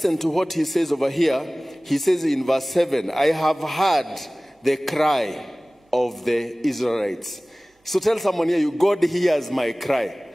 listen to what he says over here. He says in verse 7 I have heard the cry of the Israelites. So tell someone here, God hears my cry.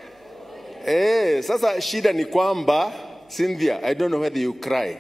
Eh, sasa shida ni kwamba, Cynthia, I don't know whether you cry.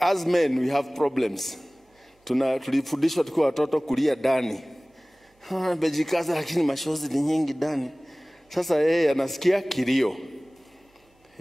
As men, we have problems. Tuna, tulifundishwa tukiwa watoto kulia dani. Amejikaza Mejikaza lakini mashozi ni nyingi ndani. Sasa yeye anasikia kilio.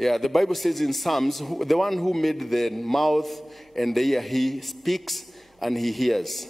Yeah, the Bible says in Psalms, the one who made the mouth and the ear, he speaks and he hears.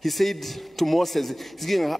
He said to Moses,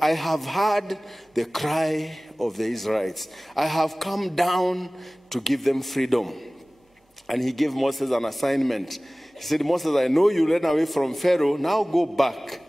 I have heard the cry of the Israelites. I have come down to give them freedom. And he gave Moses an assignment. He said, Moses, I know you ran away from Pharaoh. Now go back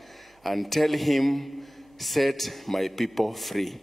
and tell him, set my people free.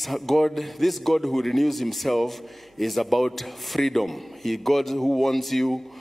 So God, this God who renews himself is about freedom. He God who wants you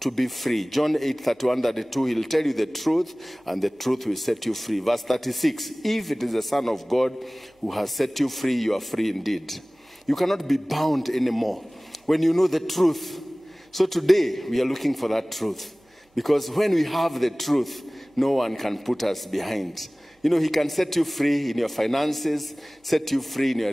to be free. John 8, 31, 32, he'll tell you the truth, and the truth will set you free. Verse 36, if it is the Son of God who has set you free, you are free indeed. You cannot be bound anymore when you know the truth. So today, we are looking for that truth. Because when we have the truth, no one can put us behind. You know, He can set you free in your finances, set you free in your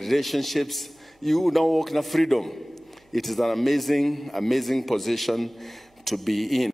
relationships. You now walk in a freedom. It is an amazing, amazing position to be in.